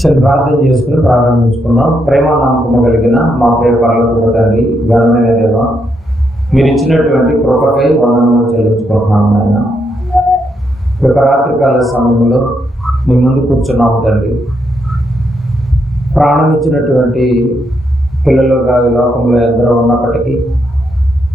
చిన్న ప్రార్థన చేసుకుని ప్రారంభించుకున్నాం ప్రేమ నమ్మకము కలిగిన మా పేరు పర్లకు తండ్రి ఘనమైన దేవ మీరు ఇచ్చినటువంటి కృపకై వందనము చెల్లించుకుంటున్నాము నాయన. ఒక రాత్రికాల సమయంలో మీ ముందు కూర్చున్నాము తండ్రి. ప్రాణం ఇచ్చినటువంటి పిల్లలు కాదు లోకంలో ఎందరో ఉన్నప్పటికీ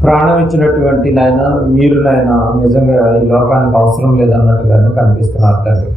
ప్రాణం ఇచ్చినటువంటి నాయన మీరు నాయన నిజంగా ఈ లోకానికి అవసరం లేదన్నట్టుగానే కనిపిస్తున్నారు తండ్రి.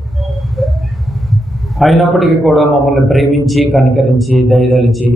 అయినప్పటికీ కూడా మమ్మల్ని ప్రేమించి కనికరించి దయదలిచి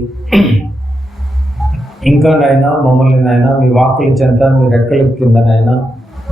ఇంకా నైనా మమ్మల్ని నైనా మీ వాక్కుల చెంత మీ రెక్కల కిందనైనా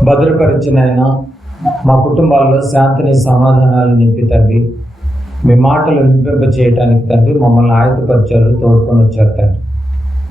భద్రపరిచినైనా మా కుటుంబాల్లో శాంతిని సమాధానాలు నింపి తండ్రి. మీ మాటలు వినిపింప చేయటానికి తండ్రి మమ్మల్ని ఆయుధపరిచారు తోడుకొని వచ్చారు తండ్రి.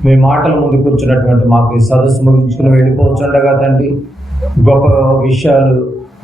మీ మాటల ముందు కూర్చున్నటువంటి మాకు ఈ సదస్సు ముగించుకుని వెళ్ళిపోవచ్చుండగా తండ్రి గొప్ప విషయాలు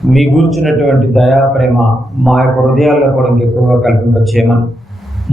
మీ గురించినటువంటి దయా ప్రేమ మా యొక్క హృదయాల్లో కూడా ఇంకెక్కువగా కల్పింపచేయమని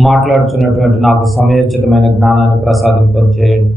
మాట్లాడుచున్నటువంటి మాట్లాడుతున్నటువంటి నాకు సమయోచితమైన జ్ఞానాన్ని ప్రసాదింపచేయండి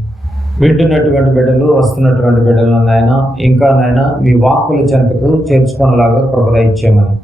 వింటున్నటువంటి బిడ్డలు వస్తున్నటువంటి బిడ్డలు నాయన ఇంకా నాయన మీ వాక్కుల చెంతకు చేర్చుకునేలాగా కృపద ఇచ్చేయమని.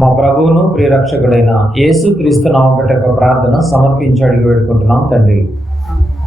మా ప్రభువును ప్రియరక్షకుడైన యేసు క్రీస్తు నామపేట యొక్క ప్రార్థన సమర్పించి అడిగి వేడుకుంటున్నాం తండ్రి.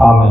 ఆమె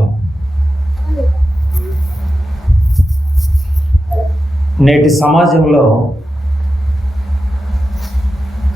నేటి సమాజంలో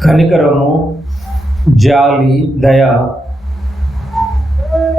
కనికరము జాలి దయ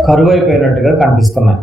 కరువైపోయినట్టుగా కనిపిస్తున్నాయి.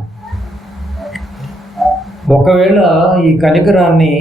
ఒకవేళ ఈ కనికరాన్ని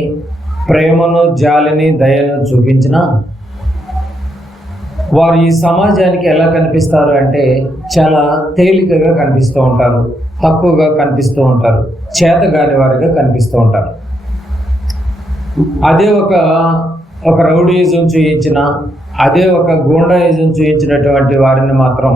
ప్రేమను జాలిని దయను చూపించినా వారు ఈ సమాజానికి ఎలా కనిపిస్తారు అంటే చాలా తేలికగా కనిపిస్తూ ఉంటారు తక్కువగా కనిపిస్తూ ఉంటారు చేతగాని వారిగా కనిపిస్తూ ఉంటారు. అదే ఒక ఒక రౌడీజం చూయించిన అదే ఒక గూండాయిజం చూయించినటువంటి వారిని మాత్రం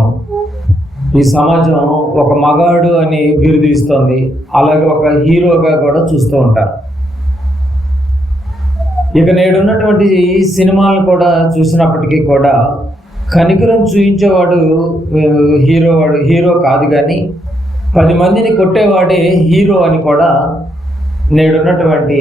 ఈ సమాజం ఒక మగాడు అని బిరుదు ఇస్తుంది అలాగే ఒక హీరోగా కూడా చూస్తూ ఉంటారు. ఇక నేడున్నటువంటి సినిమాలను సినిమాలు కూడా చూసినప్పటికీ కూడా కనికరం చూయించేవాడు హీరో వాడు హీరో కాదు కానీ పది మందిని కొట్టేవాడే హీరో అని కూడా నేడున్నటువంటి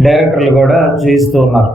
డైరెక్టర్లు కూడా చూయిస్తూ ఉన్నారు.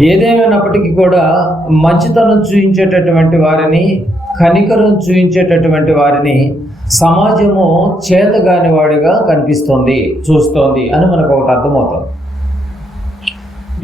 ఏదేమైనప్పటికీ కూడా మంచితనం చూపించేటటువంటి వారిని కనికరం చూపించేటటువంటి వారిని సమాజము చేతగాని వాడిగా కనిపిస్తోంది చూస్తోంది అని మనకు ఒకటి అర్థమవుతుంది.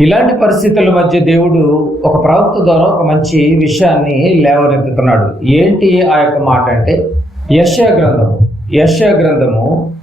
ఇలాంటి పరిస్థితుల మధ్య దేవుడు ఒక ప్రవక్త ద్వారా ఒక మంచి విషయాన్ని లేవనెత్తుతున్నాడు. ఏంటి ఆ యొక్క మాట అంటే యశ్యా గ్రంథము యశ్యా గ్రంథము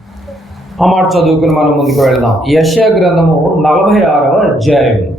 ఆ మాట చదువుకుని మనం ముందుకు వెళదాం. యశ్యా గ్రంథము నలభై ఆరవ అధ్యాయము.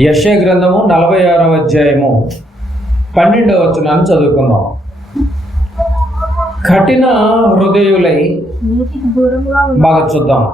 యశా గ్రంథము నలభై ఆరవ అధ్యాయము. పన్నెండవ వచనాన్ని చదువుకుందాం. కఠిన హృదయులై బాగా చూద్దాం.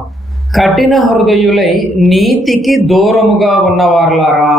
కఠిన హృదయులై నీతికి దూరముగా ఉన్నవారులారా.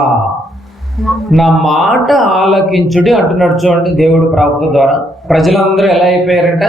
నా మాట ఆలకించుడి అంటున్నాడు చూడండి దేవుడు ప్రవక్త ద్వారా. ప్రజలందరూ ఎలా అయిపోయారంట?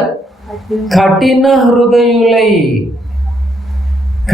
కఠిన హృదయులై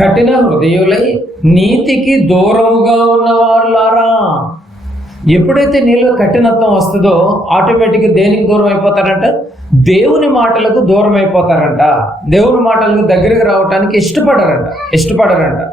కఠిన హృదయులై నీతికి దూరముగా ఉన్నవారులారా. ఎప్పుడైతే నీలో కఠినత్వం వస్తుందో ఆటోమేటిక్గా దేనికి దూరం అయిపోతారంట? దేవుని మాటలకు దూరం అయిపోతారంట. దేవుని మాటలకు దగ్గరికి రావటానికి ఇష్టపడరంట. ఇష్టపడరంట.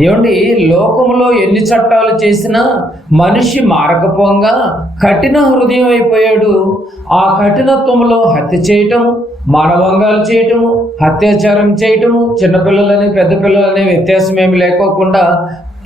ఏమండి లోకంలో ఎన్ని చట్టాలు చేసినా మనిషి మారకపోగా కఠిన హృదయం అయిపోయాడు. ఆ కఠినత్వంలో హత్య చేయటం మానవంగాలు చేయటము అత్యాచారం చేయటము చిన్నపిల్లలని పెద్ద పిల్లలని వ్యత్యాసం ఏమి లేకోకుండా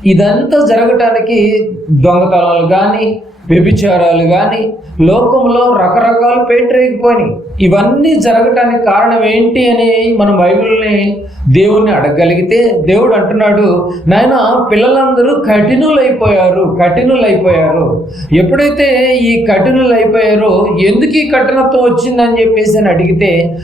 ఇదంతా జరగటానికి దొంగతనాలు కానీ వ్యభిచారాలు కానీ లోకంలో రకరకాల పేటరేగిపోయినాయి. ఇవన్నీ జరగటానికి కారణం ఏంటి అని మనం బైబిల్ని దేవుణ్ణి అడగగలిగితే దేవుడు అంటున్నాడు నాయన పిల్లలందరూ కఠినులైపోయారు కఠినులైపోయారు. ఎప్పుడైతే ఈ కఠినులైపోయారో ఎందుకు ఈ కఠినత్వం వచ్చిందని చెప్పేసి అని అడిగితే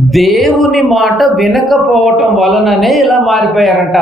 దేవుని మాట వినకపోవటం వలననే ఇలా మారిపోయారంట.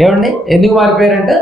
ఏమండి? ఎందుకు మారిపోయారంట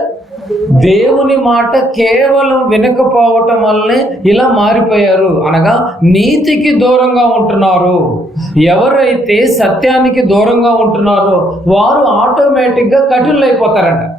దేవుని మాట కేవలం వినకపోవటం వల్లనే ఇలా మారిపోయారు. అనగా నీతికి దూరంగా ఉంటున్నారు. ఎవరైతే సత్యానికి దూరంగా ఉంటున్నారో వారు ఆటోమేటిక్గా కఠినులైపోతారంట.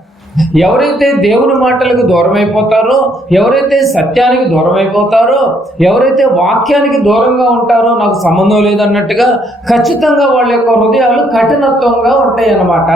ఎవరైతే దేవుని మాటలకు దూరం అయిపోతారో ఎవరైతే సత్యానికి దూరం అయిపోతారో ఎవరైతే వాక్యానికి దూరంగా ఉంటారో నాకు సంబంధం లేదన్నట్టుగా ఖచ్చితంగా వాళ్ళ యొక్క హృదయాలు కఠినత్వంగా ఉంటాయి అన్నమాట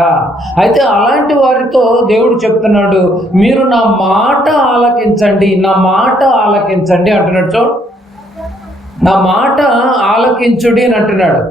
అయితే అలాంటి వారితో దేవుడు చెప్తున్నాడు మీరు నా మాట ఆలకించండి నా మాట ఆలకించండి అంటున్నాడు చూడు. నా మాట ఆలకించుడి అని అంటున్నాడు.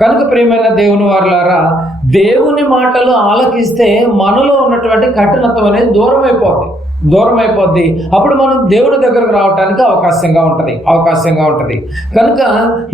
కనుక ప్రియమైన దేవుని వారులారా దేవుని మాటలు ఆలకిస్తే మనలో ఉన్నటువంటి కఠినత్వం అనేది దూరం అయిపోద్ది దూరం అయిపోద్ది అప్పుడు మనం దేవుడి దగ్గరకు రావటానికి అవకాశంగా ఉంటుంది. అవకాశంగా ఉంటుంది. కనుక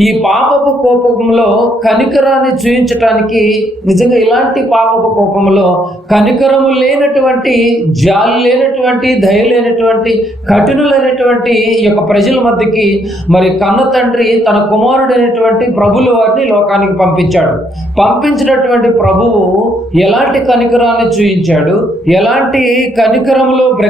ఈ పాపపు కోపంలో కనికరాన్ని చూయించటానికి నిజంగా ఇలాంటి పాపపు కోపంలో కనికరము లేనటువంటి జాలి లేనటువంటి దయ లేనటువంటి కఠినులైనటువంటి ఈ యొక్క ప్రజల మధ్యకి మరి కన్న తండ్రి తన కుమారుడైనటువంటి ప్రభుల వారిని లోకానికి పంపించాడు. పంపించినటువంటి ప్రభువు ఎలాంటి కనికరాన్ని చూయించాడు? ఎలాంటి కనికరంలో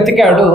వెతికాడు.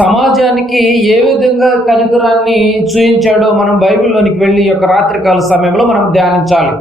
సమాజానికి ఏ విధంగా కనికరాన్ని చూయించాడో మనం బైబిల్లోనికి వెళ్ళి ఈ యొక్క రాత్రికాల సమయంలో మనం ధ్యానించాలి.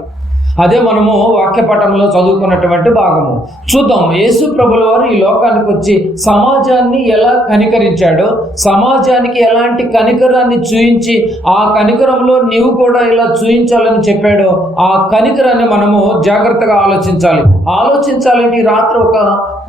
అదే మనము వాక్యపటంలో చదువుకున్నటువంటి భాగము. చూద్దాం యేసు ప్రభుల వారు ఈ లోకానికి వచ్చి సమాజాన్ని ఎలా కనికరించాడో సమాజానికి ఎలాంటి కనికరాన్ని చూయించి ఆ కనికరంలో నీవు కూడా ఇలా చూయించాలని చెప్పాడో ఆ కనికరాన్ని మనము జాగ్రత్తగా ఆలోచించాలి. ఆలోచించాలంటే ఈ రాత్రి ఒక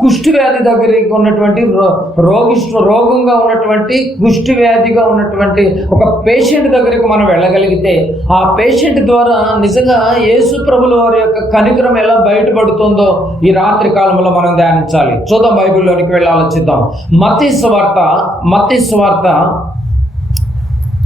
కుష్టి వ్యాధి దగ్గరికి ఉన్నటువంటి రో- రోగిష్ట రోగంగా ఉన్నటువంటి కుష్టి వ్యాధిగా ఉన్నటువంటి ఒక పేషెంట్ దగ్గరికి మనం వెళ్ళగలిగితే ఆ పేషెంట్ ద్వారా నిజంగా యేసు ప్రభుల వారి యొక్క కనికరం ఎలా బయటపడుతుందో ఈ రాత్రి కాలంలో మనం ధ్యానించాలి. చూద్దాం బైబిల్లోనికి వెళ్ళి ఆలోచిద్దాం. మత్తి స్వార్త మత్తి స్వార్త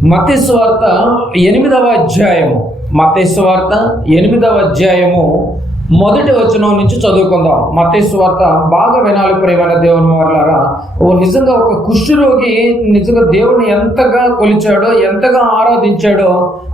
మత్తి స్వార్త ఎనిమిదవ అధ్యాయము. మత్తి స్వార్త ఎనిమిదవ అధ్యాయము. మొదటి వచనం నుంచి చదువుకుందాం. మత్తి వార్త బాగా వినాలి ప్రేమైన దేవుని వాళ్ళారా ఓ నిజంగా ఒక కుష్ఠరోగి నిజంగా దేవుని ఎంతగా కొలిచాడో ఎంతగా ఆరాధించాడో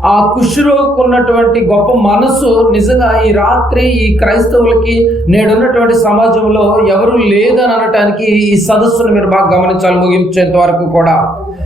ఆ కుష్ఠరోగికి ఉన్నటువంటి గొప్ప మనసు నిజంగా ఈ రాత్రి ఈ క్రైస్తవులకి నేడున్నటువంటి సమాజంలో ఎవరు లేదని అనటానికి ఈ సదస్సును మీరు బాగా గమనించాలి ముగించేంత వరకు కూడా.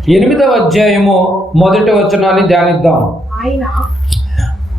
ఎనిమిదవ అధ్యాయము మొదటి వచనాన్ని ధ్యానిద్దాం. ఆయన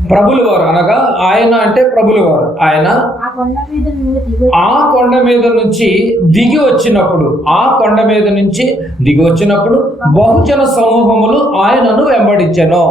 ప్రభులు వారు అనగా ఆయన అంటే ప్రభులు వారు ఆయన ఆ కొండ మీద నుంచి దిగి వచ్చినప్పుడు ఆ కొండ మీద నుంచి దిగి వచ్చినప్పుడు బహుజన సమూహములు ఆయనను వెంబడించెను.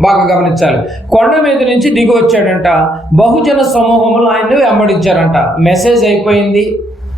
బాగా గమనించాలి. కొండ మీద నుంచి దిగి వచ్చాడంట బహుజన సమూహములు ఆయన్ని వెంబడించారంట. మెసేజ్ అయిపోయింది.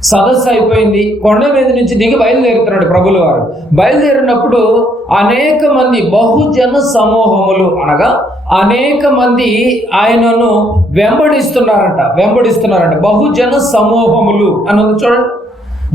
సదస్సు అయిపోయింది. కొండ మీద నుంచి దిగి బయలుదేరుతున్నాడు ప్రభుల వారు బయలుదేరినప్పుడు అనేక మంది బహుజన సమూహములు అనగా అనేక మంది ఆయనను వెంబడిస్తున్నారంట. వెంబడిస్తున్నారంట. బహుజన సమూహములు అని ఉంది చూడండి.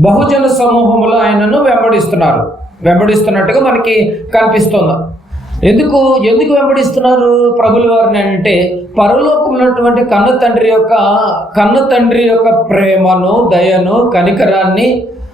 బహుజన సమూహములు ఆయనను వెంబడిస్తున్నారు. వెంబడిస్తున్నట్టుగా మనకి కనిపిస్తుంది. ఎందుకు? ఎందుకు వెంబడిస్తున్నారు ప్రభుల వారిని అంటే పరలోకం ఉన్నటువంటి కన్న తండ్రి యొక్క కన్న తండ్రి యొక్క ప్రేమను దయను కనికరాన్ని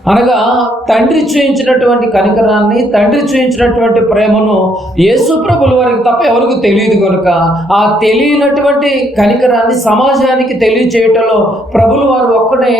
అనగా తండ్రి చూయించినటువంటి కనికరాన్ని తండ్రి చూయించినటువంటి ప్రేమను యేసుప్రభుల వారికి తప్ప ఎవరికి తెలియదు కనుక ఆ తెలియనటువంటి కనికరాన్ని సమాజానికి తెలియచేయటంలో ప్రభులు వారు ఒక్కడే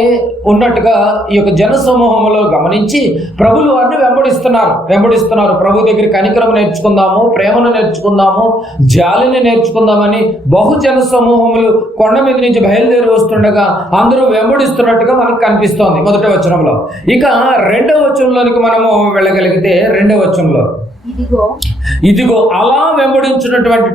ఉన్నట్టుగా ఈ యొక్క జన సమూహంలో గమనించి ప్రభులు వారిని వెంబడిస్తున్నారు. వెంబడిస్తున్నారు. ప్రభు దగ్గర కనికరం నేర్చుకుందాము ప్రేమను నేర్చుకుందాము జాలిని నేర్చుకుందామని బహుజన సమూహములు కొండ మీద నుంచి బయలుదేరి వస్తుండగా అందరూ వెంబడిస్తున్నట్టుగా మనకు కనిపిస్తోంది మొదటి వచనంలో. ఇక రెండవ వచనంలోనికి మనము వెళ్ళగలిగితే రెండవ వచనంలో. ఇదిగో. ఇదిగో అలా వెంబడించినటువంటి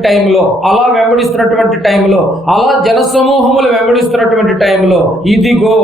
టైంలో అలా వెంబడిస్తున్నటువంటి టైంలో అలా జనసమూహములు వెంబడిస్తున్నటువంటి టైంలో ఇదిగో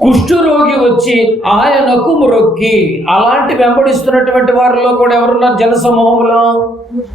కుష్ఠరోగి వచ్చి ఆయనకు మొరొక్కి అలాంటి వెంబడిస్తున్నటువంటి వారిలో కూడా ఎవరున్నారు జనసమూహంలో?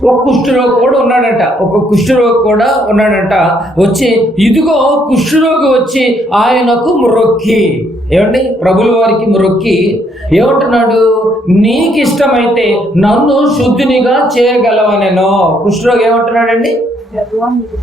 ఒక కుష్ఠరోగి కూడా ఉన్నాడంట. ఒక కుష్ఠరోగి కూడా ఉన్నాడంట. వచ్చి ఇదిగో కుష్ఠరోగి వచ్చి ఆయనకు మొరొక్కి ఏమండి? ప్రభుల వారికి మొక్కి ఏమంటున్నాడు? నీకు ఇష్టమైతే నన్ను శుద్ధినిగా చేయగలవనెనో. కుష్ఠరోగి ఏమంటున్నాడండి? ప్రభువా నీకు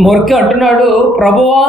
మొరకి అంటున్నాడు ప్రభువా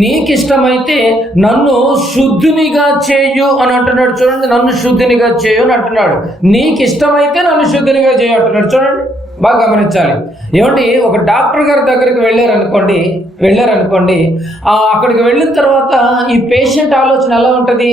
నీకిష్టమైతే నన్ను శుద్ధినిగా చేయు అని అంటున్నాడు. చూడండి నన్ను శుద్ధినిగా చేయు అని అంటున్నాడు. నీకు ఇష్టమైతే నన్ను శుద్ధినిగా చేయు అంటున్నాడు. చూడండి బాగా గమనించాలి. ఏమండి ఒక డాక్టర్ గారి దగ్గరికి వెళ్ళారనుకోండి వెళ్ళారనుకోండి ఆ, అక్కడికి వెళ్ళిన తర్వాత ఈ పేషెంట్ ఆలోచన ఎలా ఉంటుంది?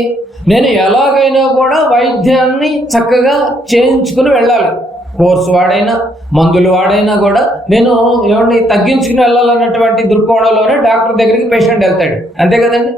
నేను ఎలాగైనా కూడా వైద్యాన్ని చక్కగా చేయించుకుని వెళ్ళాలి. ఫోర్స్ వాడైనా మందులు వాడైనా కూడా నేను ఏమండి తగ్గించుకుని వెళ్ళాలన్నటువంటి దృక్కోణంలోనే డాక్టర్ దగ్గరికి పేషెంట్ వెళ్తాడు. అంతే కదండి?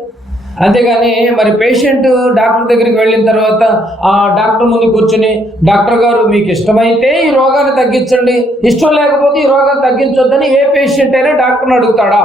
అంతేగాని మరి పేషెంట్ డాక్టర్ దగ్గరికి వెళ్ళిన తర్వాత ఆ డాక్టర్ ముందు కూర్చుని డాక్టర్ గారు మీకు ఇష్టమైతే ఈ రోగాన్ని తగ్గించండి. ఇష్టం లేకపోతే ఈ రోగాన్ని తగ్గించొద్దని ఏ పేషెంట్ అయినా డాక్టర్ని అడుగుతాడా?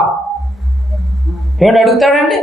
ఏమని అడుగుతాడండి?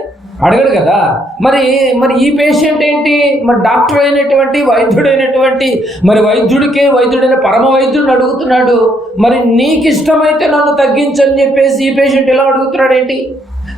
అడగడు కదా. మరి మరి ఈ పేషెంట్ ఏంటి? మరి డాక్టర్ అయినటువంటి వైద్యుడైనటువంటి మరి వైద్యుడికే వైద్యుడైన పరమ వైద్యుడిని అడుగుతున్నాడు. మరి నీకు ఇష్టమైతే నన్ను తగ్గించని చెప్పేసి ఈ పేషెంట్ ఎలా అడుగుతున్నాడు ఏంటి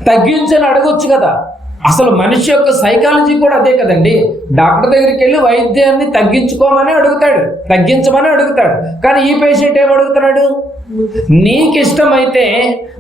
తగ్గించని అడగొచ్చు కదా. అసలు మనిషి యొక్క సైకాలజీ కూడా అదే కదండి. డాక్టర్ దగ్గరికి వెళ్ళి వైద్యాన్ని తగ్గించుకోమని అడుగుతాడు. తగ్గించమని అడుగుతాడు. కానీ ఈ పేషెంట్ ఏం అడుగుతున్నాడు? నీకిష్టమైతే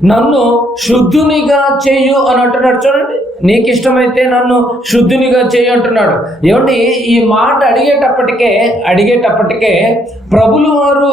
నన్ను శుద్ధునిగా చేయు అని అంటున్నాడు. చూడండి నీకు ఇష్టమైతే నన్ను శుద్ధునిగా చేయు అంటున్నాడు. ఏమండి ఈ మాట అడిగేటప్పటికే అడిగేటప్పటికే ప్రభులు వారు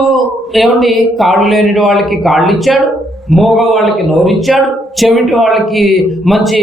ఏమండి కాళ్ళు లేని వాళ్ళకి కాళ్ళు ఇచ్చాడు. వాళ్ళకి నోరిచ్చాడు చెవిటి వాళ్ళకి మంచి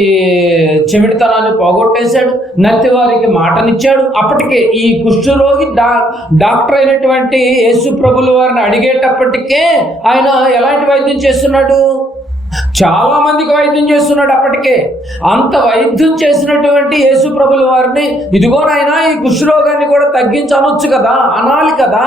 చెవిటితనాన్ని పోగొట్టేశాడు నత్తి వారికి మాటనిచ్చాడు. అప్పటికే ఈ కుష్ఠరోగి డా డాక్టర్ అయినటువంటి యేసు ప్రభుల వారిని అడిగేటప్పటికే ఆయన ఎలాంటి వైద్యం చేస్తున్నాడు? చాలా మందికి వైద్యం చేస్తున్నాడు అప్పటికే. అంత వైద్యం చేసినటువంటి యేసు ప్రభుల వారిని ఇదిగోనైనా ఈ కుష్ఠరోగాన్ని కూడా తగ్గించనొచ్చు కదా అనాలి కదా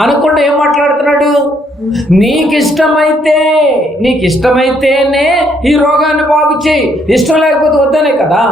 అనుకుంటే ఏం మాట్లాడుతున్నాడు? నీకు ఇష్టమైతే నీకు ఇష్టమైతేనే ఈ రోగాన్ని బాగు చేయి. ఇష్టం లేకపోతే వద్దనే కదా.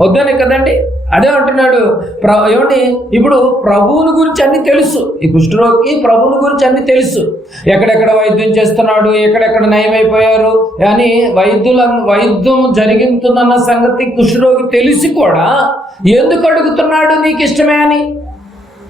వద్దనే కదండి? అదే అంటున్నాడు. ప్ర ఏమండి? ఇప్పుడు ప్రభువుని గురించి అన్ని తెలుసు. ఈ కుష్ఠరోగికి ప్రభువుని గురించి అన్ని తెలుసు. ఎక్కడెక్కడ వైద్యం చేస్తున్నాడు ఎక్కడెక్కడ నయమైపోయారు అని వైద్యుల వైద్యం జరిగింతుందన్న సంగతి కుష్ఠరోగి తెలిసి కూడా ఎందుకు అడుగుతున్నాడు నీకు ఇష్టమే అని?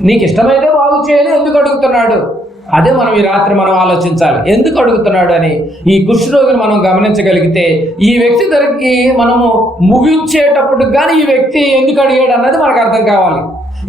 నీకు ఇష్టమైతే బాగు చేయని ఎందుకు అడుగుతున్నాడు? అదే మనం ఈ రాత్రి మనం ఆలోచించాలి. ఎందుకు అడుగుతున్నాడు అని ఈ కుష్ఠరోగిని మనం గమనించగలిగితే ఈ వ్యక్తి దగ్గరికి మనము ముగించేటప్పుడు కానీ ఈ వ్యక్తి ఎందుకు అడిగాడు అన్నది మనకు అర్థం కావాలి.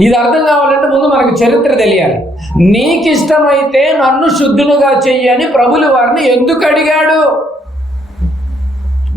ఇది అర్థం కావాలంటే ముందు మనకు చరిత్ర తెలియాలి. నీకు ఇష్టమైతే నన్ను శుద్ధులుగా చెయ్యని ప్రభులు వారిని ఎందుకు అడిగాడు?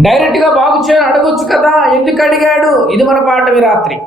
డైరెక్ట్గా బాగు చేయని అడగొచ్చు కదా ఎందుకు అడిగాడు? ఇది మన పాఠవి రాత్రి.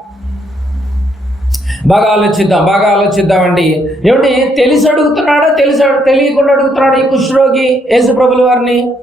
బాగా ఆలోచిద్దాం బాగా ఆలోచిద్దామండి. ఏమిటి తెలిసి అడుగుతున్నాడా తెలిసి తెలియకుండా అడుగుతున్నాడు ఈ కుష్ఠరోగి యేసు ప్రభుల వారిని?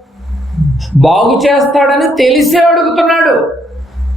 బాగు చేస్తాడని తెలిసే అడుగుతున్నాడు.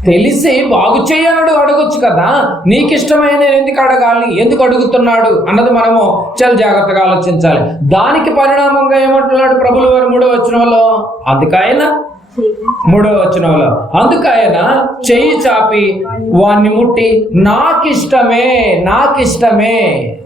తెలిసి బాగు చేయనడు అడగొచ్చు కదా. నీకు ఇష్టమైన ఎందుకు అడగాలి ఎందుకు అడుగుతున్నాడు అన్నది మనము చాలా జాగ్రత్తగా ఆలోచించాలి. దానికి పరిణామంగా ఏమంటున్నాడు ప్రభులు వారు మూడో వచ్చిన వాళ్ళు అందుకైనా మూడవ మూడో వచనంలో అందుకు ఆయన చెయ్యి చాపి వాణ్ణి ముట్టి నాకిష్టమే నాకిష్టమే.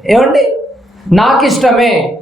ఏమండి? నాకిష్టమే.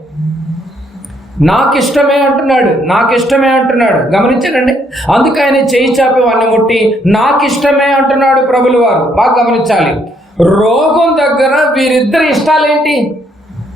నాకిష్టమే అంటున్నాడు నాకిష్టమే అంటున్నాడు. గమనించానండి అందుకు ఆయన చేయి చాపి వాణ్ణి ముట్టి నాకిష్టమే అంటున్నాడు ప్రభులు వారు. బాగా గమనించాలి. రోగం దగ్గర వీరిద్దరి ఇష్టాలేంటి?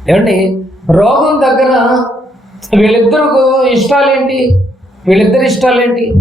ఏమండి? రోగం దగ్గర వీళ్ళిద్దరు ఇష్టాలేంటి? వీళ్ళిద్దరి ఇష్టాలేంటి?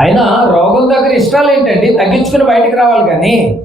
అయినా రోగం దగ్గర ఇష్టాలు ఏంటండి తగ్గించుకుని బయటికి రావాలి కానీ.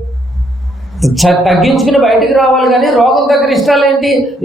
చ- తగ్గించుకుని బయటికి రావాలి కానీ రోగం దగ్గర ఇష్టాలు ఏంటి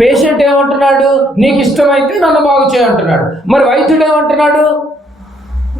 పేషెంట్ ఏమంటున్నాడు? నీకు ఇష్టమైతే నన్ను బాగు చేయంటున్నాడు మరి వైద్యుడు ఏమంటున్నాడు?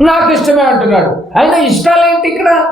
నాకు ఇష్టమే అంటున్నాడు. అయినా ఇష్టాలు ఏంటి ఇక్కడ?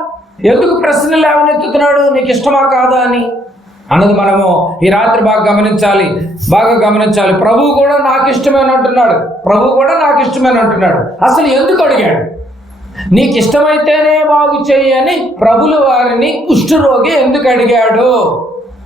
ఎందుకు ప్రశ్నలు లేవనెత్తుతున్నాడు? నీకు ఇష్టమా కాదా అని. అన్నది మనము ఈ రాత్రి బాగా గమనించాలి బాగా గమనించాలి. ప్రభు కూడా నాకు ఇష్టమైన అంటున్నాడు. ప్రభు కూడా నాకు ఇష్టమైన అంటున్నాడు. అసలు ఎందుకు అడిగాడు? నీకు ఇష్టమైతేనే బాగు చేయి అని ప్రభుల వారిని కుష్ఠరోగి ఎందుకు అడిగాడు?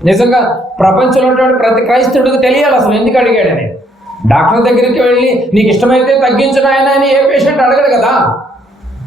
నిజంగా ప్రపంచంలో ఉన్నటువంటి ప్రతి క్రైస్తవుడికి తెలియాలి అసలు ఎందుకు అడిగాడని. డాక్టర్ దగ్గరికి వెళ్ళి నీకు ఇష్టమైతే తగ్గించిన ఆయన అని ఏ పేషెంట్ అడగడు కదా?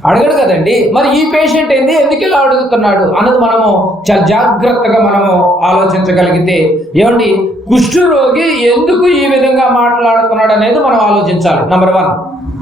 అడగడు కదండి. మరి ఈ పేషెంట్ ఏంది? ఎందుకు ఇలా అడుగుతున్నాడు? అన్నది మనము చాలా జాగ్రత్తగా మనము ఆలోచించగలిగితే ఏమండి? కుష్ఠరోగి ఎందుకు ఈ విధంగా మాట్లాడుతున్నాడు అనేది మనం ఆలోచించాలి. Number one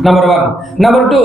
number one number two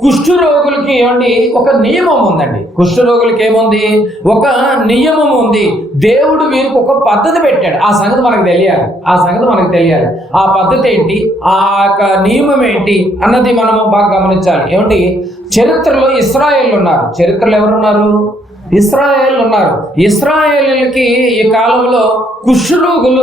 కుష్ఠరోగులకి ఏమండి? ఒక నియమం ఉందండి. కుష్ఠరోగులకి ఏముంది? ఒక నియమం ఉంది. దేవుడు వీరికి ఒక పద్ధతి పెట్టాడు. ఆ సంగతి మనకు తెలియాలి. ఆ సంగతి మనకు తెలియాలి. ఆ పద్ధతి ఏంటి? ఆ యొక్క నియమం ఏంటి అన్నది మనము బాగా గమనించాలి. ఏమండి? చరిత్రలో ఇస్రాయేల్ ఉన్నారు. చరిత్రలో ఎవరున్నారు? ఇస్రాయేల్ ఉన్నారు. ఇస్రాయేల్కి ఈ కాలంలో కుష్ఠరోగులు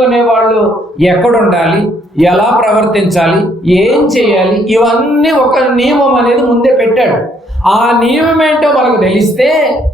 అనేవాళ్ళు ఎక్కడ ఉండాలి ఎలా ప్రవర్తించాలి? ఏం చేయాలి? ఇవన్నీ ఒక నియమం అనేది ముందే పెట్టాడు. ఆ నియమం ఏంటో మనకు తెలిస్తే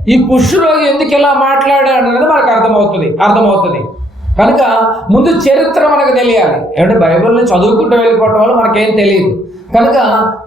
ఈ కుష్ఠరోగి ఎందుకు ఇలా మాట్లాడాడు అనేది మనకు అర్థమవుతుంది అర్థమవుతుంది. కనుక ముందు చరిత్ర మనకు తెలియాలి. ఏమంటే బైబిల్ని చదువుకుంటూ వెళ్ళిపోవటం వల్ల మనకేం తెలియదు. కనుక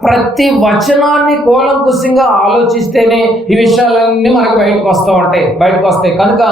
ప్రతి వచనాన్ని కూలంకుశంగా ఆలోచిస్తేనే ఈ విషయాలన్నీ మనకు బయటకు వస్తూ ఉంటాయి బయటకు వస్తాయి. కనుక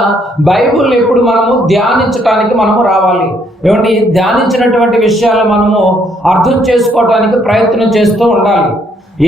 బైబుల్ ఎప్పుడు మనము ధ్యానించటానికి మనము రావాలి. ఏమంటే ధ్యానించినటువంటి విషయాలు మనము అర్థం చేసుకోవటానికి ప్రయత్నం చేస్తూ ఉండాలి.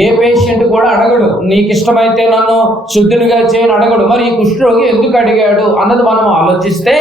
ఏ పేషెంట్ కూడా అడగడు. నీకు ఇష్టమైతే నన్ను శుద్ధునిగా చేయని అడగడు. మరి ఈ కుష్ఠరోగి ఎందుకు అడిగాడు అన్నది మనం ఆలోచిస్తే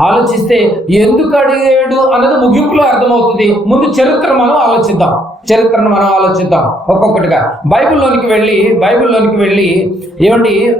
ఆలోచిస్తే ఎందుకు అడిగాడు అన్నది ముగింపులో అర్థమవుతుంది. ముందు చరిత్ర మనం ఆలోచిద్దాం. చరిత్రను మనం ఆలోచిద్దాం ఒక్కొక్కటిగా. బైబిల్లోనికి వెళ్ళి బైబిల్లోనికి వెళ్ళి ఏమండి?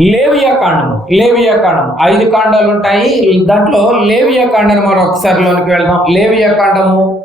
లేవియా కాండము లేవియా కాండం ఐదు కాండాలు ఉంటాయి. దాంట్లో లేవియా కాండాన్ని మనం ఒకసారి లోనికి వెళ్దాం. లేవియా కాండము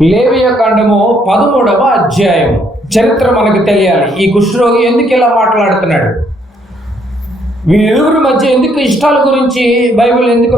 లేవియా కాండము పదమూడవ అధ్యాయం. చరిత్ర మనకు తెలియాలి. ఈ కుష్ఠరోగి ఎందుకు ఇలా మాట్లాడుతున్నాడు? వీళ్ళిరువురి మధ్య ఎందుకు ఇష్టాల గురించి బైబిల్ ఎందుకు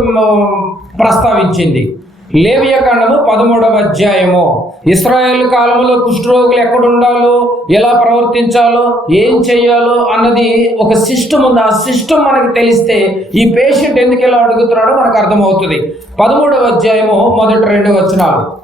ప్రస్తావించింది? లేవియ కాండము పదమూడవ అధ్యాయము. ఇస్రాయేల్ కాలంలో కుష్ఠరోగులు ఎక్కడ ఉండాలో ఎలా ప్రవర్తించాలో ఏం చేయాలో అన్నది ఒక సిస్టమ్ ఉంది. ఆ సిస్టమ్ మనకు తెలిస్తే ఈ పేషెంట్ ఎందుకు ఇలా అడుగుతున్నాడో మనకు అర్థమవుతుంది. పదమూడవ అధ్యాయము మొదటి రెండు వచనాలు.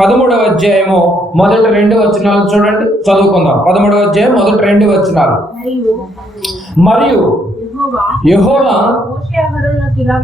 పదమూడవ అధ్యాయము మొదటి రెండు వచనాలు చూడండి చదువుకుందాం. పదమూడవ అధ్యాయం మొదటి రెండు వచనాలు. మరియు యెహోవా.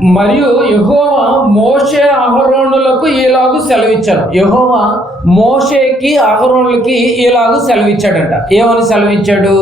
మరియు యెహోవా మోషే అహరోనులకు ఇలాగు సెలవిచ్చాడు. యెహోవా మోషేకి అహరోనులకి ఇలాగు సెలవిచ్చాడంట. ఏమని సెలవిచ్చాడు?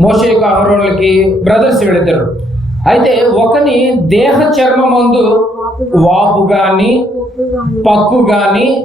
మోషేకి అహరోనులకి బ్రదర్స్ వీళ్ళిద్దరు. అయితే ఒకని దేహ చర్మమందు వాపు గాని పక్కు గాని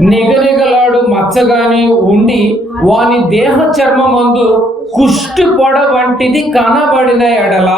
నిగనిగలాడు మచ్చ గాని ఉండి వాని దేహ చర్మమందు కుష్టి పొడ వంటిది కనబడిన ఎడల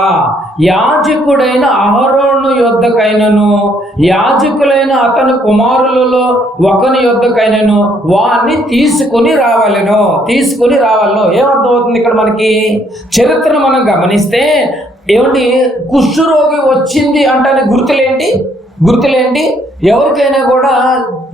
యాజకుడైన అహరోను యొద్దకైనను యాజకులైన అతని కుమారులలో ఒకని యొద్దకైనను వాణ్ణి తీసుకుని రావాలను. తీసుకుని రావాలను ఏమర్థమవుతుంది ఇక్కడ మనకి? చరిత్రను మనం గమనిస్తే ఏమండి కుష్ఠరోగి వచ్చింది అంటే గుర్తులేంటి? గుర్తులేండి? ఎవరికైనా కూడా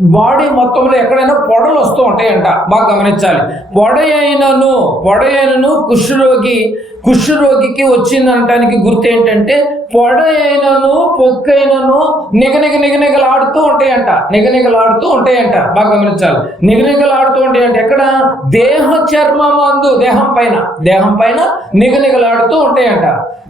బాడీ మొత్తంలో ఎక్కడైనా పొడలు వస్తూ ఉంటాయంట. బాగా గమనించాలి. పొడ అయినను పొడ అయినను కుష్ఠరోగి కుష్ఠరోగికి వచ్చిందనటానికి గుర్తు ఏంటంటే పొడ అయినను పొక్కైనను నిగనిగ నిగనిగలాడుతూ ఉంటాయంట. నిగనిగలాడుతూ ఉంటాయంట. బాగా గమనించాలి. నిగనిగలాడుతూ ఉంటాయంట ఎక్కడ? దేహ చర్మమందు దేహం పైన. దేహం పైన నిగనిగలాడుతూ ఉంటాయంట.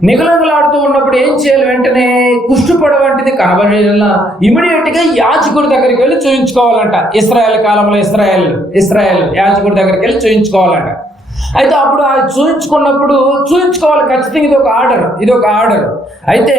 నిగనిగలాడుతూ ఉన్నప్పుడు ఏం చేయాలి? వెంటనే కుష్టుపడ వంటిది కనబడేలా ఇమీడియట్గా యాజకుడి దగ్గరికి వెళ్ళి చూయించుకోవాలంట. ఇస్రాయల్ కాలంలో ఇస్రాయల్ ఇస్రాయల్ యాజకుడి దగ్గరికి వెళ్ళి చూయించుకోవాలంట. అయితే అప్పుడు ఆ చూయించుకున్నప్పుడు చూయించుకోవాలి ఖచ్చితంగా ఇది ఒక ఆర్డర్ ఇది ఒక ఆర్డర్. అయితే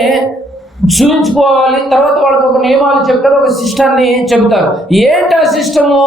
చూయించుకోవాలి తర్వాత వాళ్ళకి ఒక నియమాలు చెప్తారు ఒక సిస్టాన్ని చెబుతారు. ఏంటి ఆ సిస్టము?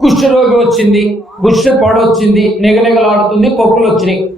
కుష్ఠరోగి వచ్చింది కుష్ఠ పొడ వచ్చింది నిగనిగలాడుతుంది పొక్కులు వచ్చినాయి.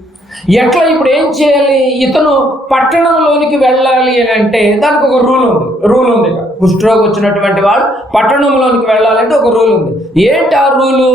ఎట్లా ఇప్పుడు ఏం చేయాలి? ఇతను పట్టణంలోనికి వెళ్ళాలి అని అంటే దానికి ఒక రూల్ ఉంది. రూల్ ఉంది. ఇక్కడ. వచ్చినటువంటి వాడు పట్టణంలోనికి వెళ్ళాలంటే ఒక రూల్ ఉంది. ఏంటి ఆ రూలు?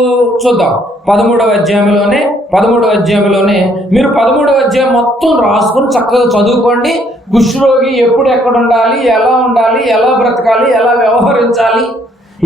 చూద్దాం. పదమూడవ అధ్యాయంలోనే పదమూడవ అధ్యాయంలోనే మీరు పదమూడవ అధ్యాయం మొత్తం రాసుకుని చక్కగా చదువుకోండి. కుష్ఠరోగి ఎప్పుడు ఎక్కడ ఉండాలి? ఎలా ఉండాలి? ఎలా బ్రతకాలి? ఎలా వ్యవహరించాలి?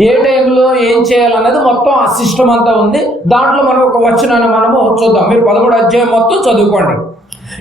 ఏ టైంలో ఏం చేయాలన్నది మొత్తం ఆ సిస్టమ్ అంతా ఉంది. దాంట్లో మనం ఒక వచనాన్ని మనము చూద్దాం. మీరు పదమూడు అధ్యాయం మొత్తం చదువుకోండి.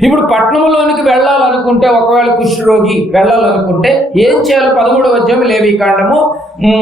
ఇప్పుడు పట్టణంలోనికి వెళ్ళాలనుకుంటే ఒకవేళ కుష్ఠరోగి వెళ్ళాలనుకుంటే ఏం చేయాలి? పదమూడు అధ్యాయం లేవి కాండము.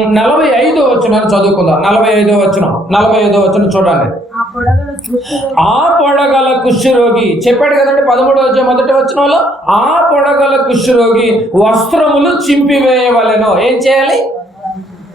నలభై ఐదో వచనాన్ని చదువుకుందాం. నలభై ఐదో వచనం. నలభై ఐదో వచనం చూడండి. ఆ పొడగల కుష్ఠరోగి. ఆ పొడగల కుష్ఠరోగి. చెప్పాడు కదండి పదమూడో వచ్చే మొదటి వచనంలో? ఆ పొడగల కుష్ఠరోగి వస్త్రములు చింపివేయవలెను. ఏం చేయాలి?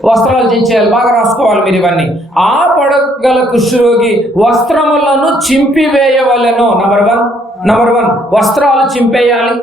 వస్త్రాలు చించేయాలి బాగా రాసుకోవాలి మీరు ఇవన్నీ. ఆ పడగల కుష్ఠరోగి వస్త్రములను చింపివేయవలెను. నంబర్ వన్ నంబర్ వన్ వస్త్రాలు చింపేయాలి.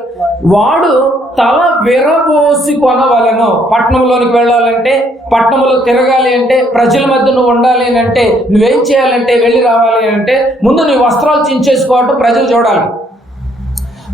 వాడు తల విరబోసి కొనవలను. పట్టణంలోనికి వెళ్ళాలంటే పట్టణంలో తిరగాలి అంటే ప్రజల మధ్య నువ్వు ఉండాలి అని అంటే నువ్వేం చేయాలంటే వెళ్ళి రావాలి అని అంటే ముందు నీ వస్త్రాలు చించేసుకోవటం ప్రజలు చూడాలి.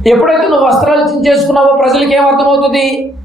ఎప్పుడైతే నువ్వు వస్త్రాలు చించేసుకున్నావో ప్రజలకి ఏమర్థమవుతుంది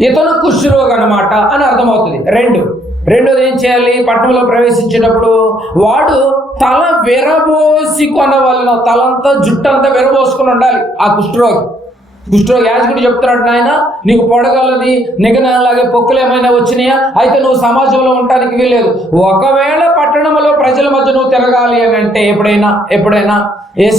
ఇతను కుష్ఠరోగ అన్నమాట అని అర్థమవుతుంది. రెండు. రెండోది ఏం చేయాలి? పట్టణంలో ప్రవేశించేటప్పుడు వాడు తల విరబోసి కొనవలన తలంతా జుట్టంతా విరబోసుకుని ఉండాలి. ఆ కుష్ఠరోగి కుష్ఠరోగి యాజకుడు చెప్తున్నాడు నాయన నీకు పొడగలది నిగనలాగే పొక్కులు ఏమైనా వచ్చినాయా? అయితే నువ్వు సమాజంలో ఉండడానికి వీలేదు ఒకవేళ పట్టణంలో ప్రజల మధ్య నువ్వు తిరగాలి అని అంటే ఎప్పుడైనా ఎప్పుడైనా ఏ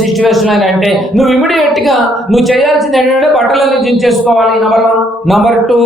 సిచ్యువేషన్ అయినా అంటే నువ్వు ఇమీడియట్గా నువ్వు చేయాల్సింది ఏంటంటే బట్టలన్నీ దించేసుకోవాలి నెంబర్ వన్ నెంబర్ టూ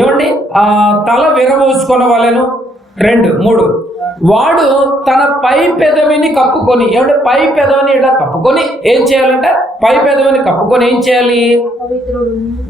ఏమండి? తల విరబోసుకున్న వాళ్ళను. రెండు మూడు. వాడు తన పై పెదవిని కప్పుకొని ఏమంటే పై పెదవిని ఇలా కప్పుకొని ఏం చేయాలంటే పై పెదవిని కప్పుకొని ఏం చేయాలి?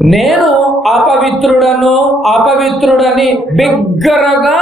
నేను అపవిత్రుడను అపవిత్రుడని బిగ్గరగా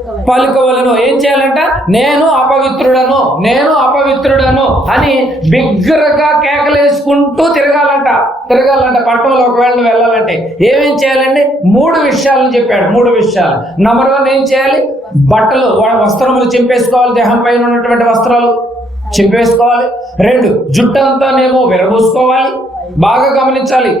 పలుకవలను. ఏం చేయాలంట నేను అపవిత్రుడను నేను అపవిత్రుడను అని బిగ్గరగా కేకలేసుకుంటూ తిరగాలంట. తిరగాలంట పట్టణంలో ఒకవేళ వెళ్ళాలంటే. ఏమేం చేయాలండి? మూడు విషయాలను చెప్పాడు మూడు విషయాలు. నంబర్ వన్ ఏం చేయాలి? బట్టలు వా- వస్త్రములు చింపేసుకోవాలి దేహం పైన ఉన్నటువంటి వస్త్రాలు చింపేసుకోవాలి. రెండు జుట్టంతానేమో విరబూసుకోవాలి. బాగా గమనించాలి.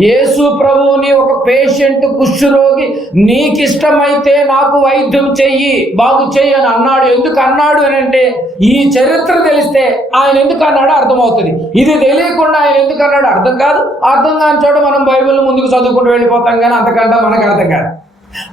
యేసు ప్రభువుని ఒక పేషెంట్ కుష్ఠరోగి నీకిష్టమైతే నాకు వైద్యం చెయ్యి బాగు చెయ్యి అని అన్నాడు. ఎందుకు అన్నాడు అని అంటే ఈ చరిత్ర తెలిస్తే ఆయన ఎందుకు అన్నాడో అర్థమవుతుంది. ఇది తెలియకుండా ఆయన ఎందుకు అన్నాడు అర్థం కాదు. అర్థం కాని చోట మనం బైబిల్ ముందుకు చదువుకుంటూ వెళ్ళిపోతాం కానీ అంతకంటే మనకు అర్థం కాదు.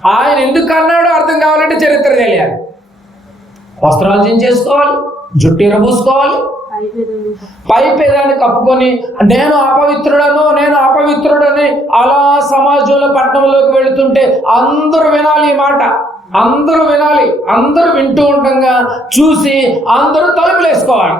ఆయన ఎందుకు అన్నాడో అర్థం కావాలంటే చరిత్ర తెలియాలి. వస్త్రాలు చించేసుకోవాలి జుట్టు ఇరబూసుకోవాలి. పైపెదవులు పై పేదాన్ని కప్పుకొని నేను అపవిత్రుడను నేను అపవిత్రుడని అలా సమాజంలో పట్టణంలోకి వెళుతుంటే అందరూ వినాలి ఈ మాట. అందరూ వినాలి అందరూ వింటూ ఉండగా చూసి అందరూ తలుపులు వేసుకోవాలి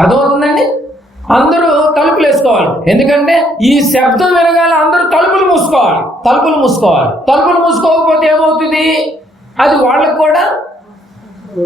అర్థమవుతుందండి? అందరూ తలుపులు వేసుకోవాలి. ఎందుకంటే ఈ శబ్దం వినగాల అందరూ తలుపులు మూసుకోవాలి. తలుపులు మూసుకోవాలి. తలుపులు మూసుకోకపోతే ఏమవుతుంది? అది వాళ్ళకు కూడా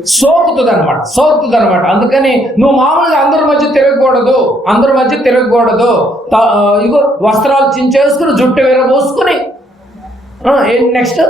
సోకుతుంది అనమాట సోకుతుంది అనమాట అందుకని నువ్వు మామూలుగా అందరి మధ్య తిరగకూడదు. అందరి మధ్య తిరగకూడదు. త- ఇగో వస్త్రాలు చించేసుకుని జుట్టు విరబోసుకుని ఆ, నెక్స్ట్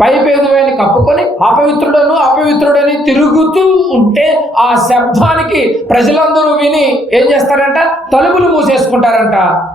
పై పేదవేని కప్పుకొని అపవిత్రుడను అపవిత్రుడని తిరుగుతూ ఉంటే ఆ శబ్దానికి ప్రజలందరూ విని ఏం చేస్తారంట? తలుపులు మూసేసుకుంటారంట.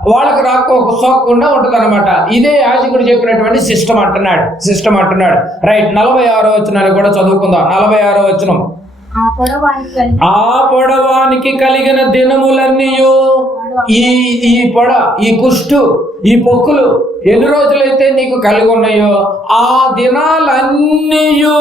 వాళ్ళకి రాకు సోకకుండా ఉంటుందన్నమాట. ఇదే యాజకుడు చెప్పినటువంటి సిస్టమ్ అంటున్నాడు. సిస్టమ్ అంటున్నాడు. రైట్ నలభై ఆరో వచనాన్ని కూడా చదువుకుందాం. నలభై ఆరో వచనం. ఆ పొడవానికి కలిగి ఆ పొడవానికి కలిగిన దినములన్నీయు. ఈ ఈ పొడ ఈ కుష్టు ఈ పొక్కులు ఎన్ని రోజులైతే నీకు కలిగి ఉన్నాయో ఆ దినాలన్నీయు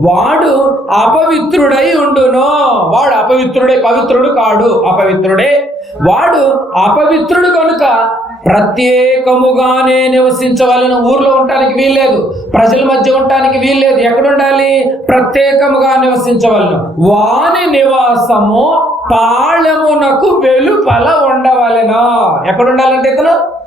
వాడు అపవిత్రుడై ఉండును. వాడు అపవిత్రుడే పవిత్రుడు కాడు అపవిత్రుడే. వాడు అపవిత్రుడు కనుక ప్రత్యేకముగానే నివసించవలను ఊర్లో ఉండటానికి వీల్లేదు. ప్రజల మధ్య ఉండటానికి వీల్లేదు. ఎక్కడ ఉండాలి ప్రత్యేకముగా నివసించవలను. వాని నివాసము పాళెమునకు వెలుపల ఉండవలెనా. ఎక్కడ ఉండాలంటే ఇతను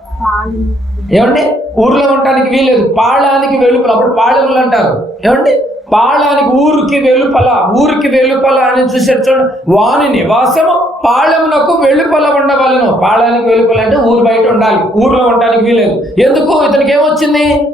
ఏమండి? ఊర్లో ఉండటానికి వీల్లేదు. పాళానికి వెలుపల అప్పుడు పాళములు అంటారు. ఏమండి? పాళానికి ఊరికి వెలుపల ఊరికి వెలుపల అని చూసారు చూడండి. వాని నివాసము పాళమునకు వెలుపల ఉండవలను. పాళానికి వెలుపల అంటే ఊరు బయట ఉండాలి. ఊర్లో ఉండటానికి వీలేదు ఎందుకు? ఇతనికి ఏమొచ్చింది?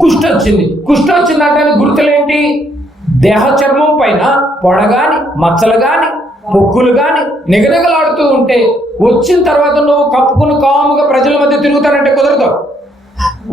కుష్ట కుష్ఠ వచ్చింది. కుష్ట వచ్చిందంటే గుర్తులేంటి? దేహ చర్మం పైన పొడ గాని మచ్చలు గాని పొక్కులు గాని నిగనిగలాడుతూ ఉంటే వచ్చిన తర్వాత నువ్వు కప్పుకుని కాముగా ప్రజల మధ్య తిరుగుతానంటే కుదరదు.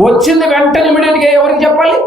వచ్చింది వెంటనే ఇమీడియట్గా ఎవరికి చెప్పాలి?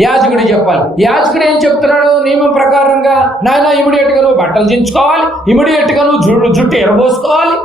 యాజకుడికి చెప్పాలి. యాజకుడు ఏం చెప్తున్నాడు? నియమం ప్రకారంగా నాయన ఇమీడియట్గా నువ్వు బట్టలు దించుకోవాలి ఇమీడియట్గా నువ్వు జుట్టు జుట్టు ఎరబోసుకోవాలి.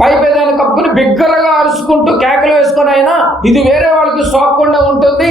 పై పేదాన్ని కప్పుకుని బిగ్గరగా అరుచుకుంటూ కేకలు వేసుకొని అయినా ఇది వేరే వాళ్ళకి సోకకుండా ఉంటుంది.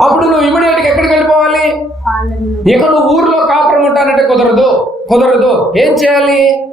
అప్పుడు నువ్వు ఇమీడియట్గా ఎక్కడికి వెళ్ళిపోవాలి? ఇక నువ్వు ఊర్లో కాపురం ఉంటానంటే కుదరదు. కుదరదు. ఏం చేయాలి?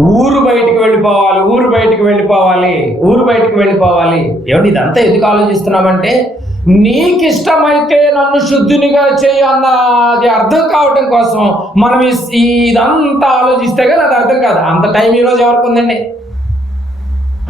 ఊరు బయటికి వెళ్ళిపోవాలి. ఊరు బయటికి వెళ్ళిపోవాలి. ఊరు బయటికి వెళ్ళిపోవాలి. ఏమండి ఇదంతా ఎందుకు ఆలోచిస్తున్నామంటే నీకిష్టమైతే నన్ను శుద్ధునిగా చేయి అన్నది అర్థం కావటం కోసం మనం ఇదంతా ఆలోచిస్తే కానీ అది అర్థం కాదు. అంత టైం ఈరోజు ఎవరికి ఉందండి?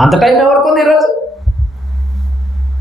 అంత టైం ఎవరికి ఉంది ఈరోజు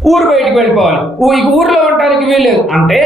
ఊరు బయటికి వెళ్ళిపోవాలి. ఇక ఊర్లో ఉండటానికి వీల్లేదు అంటే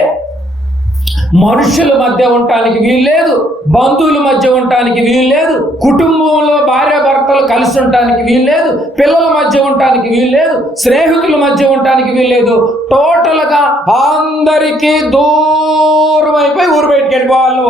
మనుషుల మధ్య ఉండటానికి వీల్లేదు బంధువుల మధ్య ఉండటానికి వీల్లేదు కుటుంబంలో భార్య భర్తలు కలిసి ఉండటానికి వీల్లేదు పిల్లల మధ్య ఉండటానికి వీల్లేదు స్నేహితుల మధ్య ఉండటానికి వీల్లేదు టోటల్గా అందరికీ దూరం అయిపోయి ఊరు బయటికి వెళ్ళిపోవాలి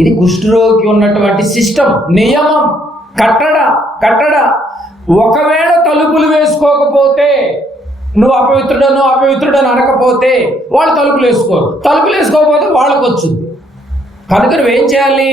ఇది కుష్ఠరోగి ఉన్నటువంటి సిస్టమ్ నియమం. కట్టడ కట్టడ. ఒకవేళ తలుపులు వేసుకోకపోతే నువ్వు అపవిత్రుడను అపవిత్రుడని అనకపోతే వాళ్ళు తలుపులు వేసుకోరు. తలుపులు వేసుకోకపోతే వాళ్ళకు వచ్చింది. కనుక నువ్వేం చేయాలి?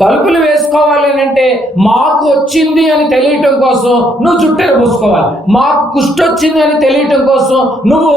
తలుపులు వేసుకోవాలి అని అంటే మాకు వచ్చింది అని తెలియటం కోసం నువ్వు చుట్టెలు పూసుకోవాలి మాకు కుష్టి వచ్చింది అని తెలియటం కోసం నువ్వు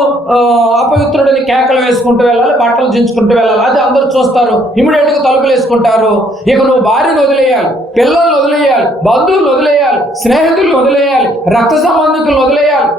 అపవిత్రుడిని కేకలు వేసుకుంటూ వెళ్ళాలి బట్టలు దించుకుంటూ వెళ్ళాలి. అది అందరూ చూస్తారు. ఇమీడియట్గా తలుపులు వేసుకుంటారు. ఇక నువ్వు భార్యను వదిలేయాలి పిల్లల్ని వదిలేయాలి బంధువులు వదిలేయాలి. స్నేహితులు వదిలేయాలి రక్త సంబంధికులు వదిలేయాలి.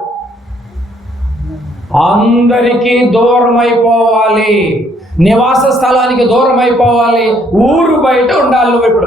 అందరికీ దూరం అయిపోవాలి నివాస స్థలానికి దూరం అయిపోవాలి ఊరు బయట ఉండాలి నువ్వు ఇప్పుడు.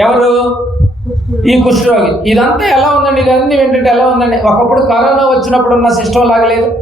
ఎవరు? ఈ కుష్ఠరోగి. ఇదంతా ఎలా ఉందండి? ఇదన్నీ ఏంటంటే ఎలా ఉందండి? ఒకప్పుడు కరోనా వచ్చినప్పుడు ఉన్న సిస్టమ్ లాగలేదు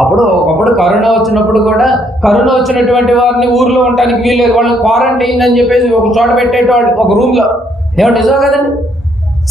అప్పుడు ఒకప్పుడు కరోనా వచ్చినప్పుడు కూడా కరోనా వచ్చినటువంటి వారిని ఊర్లో ఉండడానికి వీల్లేదు. వాళ్ళని క్వారంటైన్ అని చెప్పేసి ఒక చోట పెట్టేటవాళ్ళు ఒక రూమ్లో. ఏమంటే నిజం కదండి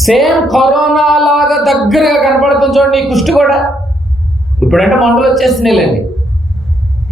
సేమ్ కరోనా లాగా దగ్గరగా కనపడుతుంది చూడండి ఈ కుష్టి కూడా. ఇప్పుడంటే మంటలు వచ్చేస్తున్నాయిలేండి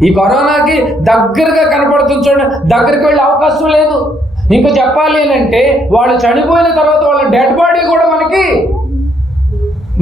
ఈ కరోనాకి దగ్గరగా కనపడుతుంది చూడండి. దగ్గరికి వెళ్ళే అవకాశం లేదు. ఇంకా చెప్పాలి అంటే వాళ్ళు చనిపోయిన తర్వాత వాళ్ళ డెడ్ బాడీ కూడా మనకి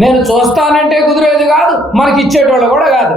నేను చూస్తానంటే కుదిరేది కాదు మనకి ఇచ్చేటోళ్ళు కూడా కాదు.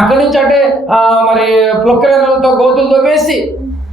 అక్కడి నుంచి అంటే మరి ప్లొక్కరేలతో గోతులతో వేసి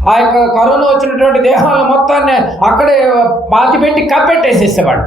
ఆ యొక్క కరోనా వచ్చినటువంటి దేహాలను మొత్తాన్ని అక్కడే పాతి పెట్టి కప్పెట్టేసేసేవాడు.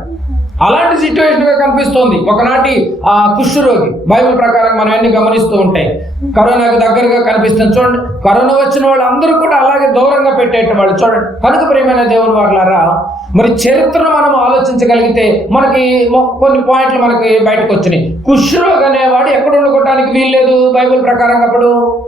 అలాంటి సిచ్యువేషన్గా కనిపిస్తోంది. ఒకనాటి ఆ కుష్ఠరోగి బైబిల్ ప్రకారం మనం అన్ని గమనిస్తూ ఉంటాయి. కరోనాకు దగ్గరగా కనిపిస్తుంది చూడండి కరోనా వచ్చిన వాళ్ళు అందరూ కూడా అలాగే దూరంగా పెట్టేట వాళ్ళు. చూడండి కనుక ప్రేమైన దేవుని వాళ్ళారా మరి చరిత్రను మనం ఆలోచించగలిగితే మనకి కొన్ని పాయింట్లు మనకి బయటకు వచ్చినాయి. కుష్ఠరోగి అనేవాడు ఎక్కడ ఉండడానికి వీల్లేదు బైబిల్ ప్రకారం అప్పుడు?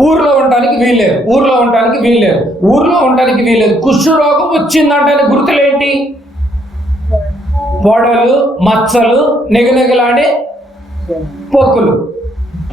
ఊర్లో ఉండడానికి వీల్లేదు. ఊర్లో ఉండడానికి వీల్లేదు. ఊర్లో ఉండడానికి వీల్లేదు. కుష్ఠరోగం వచ్చిందంటే గుర్తులేంటి? పొడలు మచ్చలు నిగనిగలాడే పొక్కులు.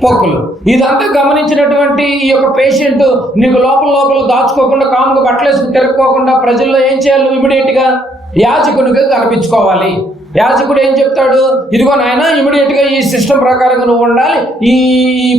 పొక్కులు. ఇదంతా గమనించినటువంటి ఈ యొక్క పేషెంట్ నీకు లోపల లోపల దాచుకోకుండా కాముగా బట్టలేసుకుని తిరగకోకుండా ప్రజల్లో ఏం చేయాలి? ఇమీడియట్గా యాచకునిగా కనిపించుకోవాలి. యాజకుడు ఏం చెప్తాడు? ఇదిగో నాయన ఇమీడియట్గా ఈ సిస్టమ్ ప్రకారంగా నువ్వు ఉండాలి. ఈ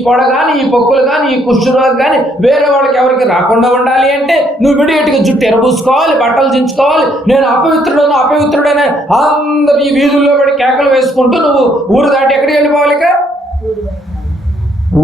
పొడ కానీ ఈ పొక్కులు కానీ ఈ కుష్ఠరోగం కానీ వేరే వాళ్ళకి ఎవరికి రాకుండా ఉండాలి అంటే నువ్వు ఇమీడియట్గా జుట్టు ఎరబూసుకోవాలి బట్టలు దించుకోవాలి నేను అపవిత్రుడను అపవిత్రుడనే అందరు ఈ వీధుల్లో పడి కేకలు వేసుకుంటూ నువ్వు ఊరు దాటి ఎక్కడికి వెళ్ళిపోవాలిక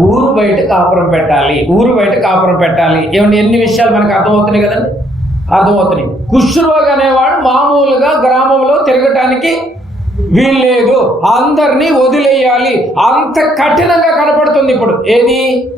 ఊరు బయట కాపురం పెట్టాలి ఊరు బయట కాపురం పెట్టాలి. ఏమంటే ఎన్ని విషయాలు మనకు అర్థమవుతున్నాయి కదండి? అర్థమవుతున్నాయి. కుష్ఠరోగి అనేవాడు మామూలుగా గ్రామంలో తిరగటానికి వీల్లేదు. అందరినీ వదిలేయాలి. అంత కఠినంగా కనపడుతుంది ఇప్పుడు. ఏది?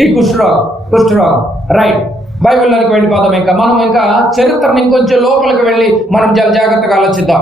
ఈ కుష్ఠరోగం. కుష్ఠరోగం. రైట్ బైబిల్లోకి వెళ్ళిపోదాం ఇంకా. మనం ఇంకా చరిత్రను ఇంకొంచెం లోపలికి వెళ్ళి మనం చాలా జాగ్రత్తగా ఆలోచిద్దాం.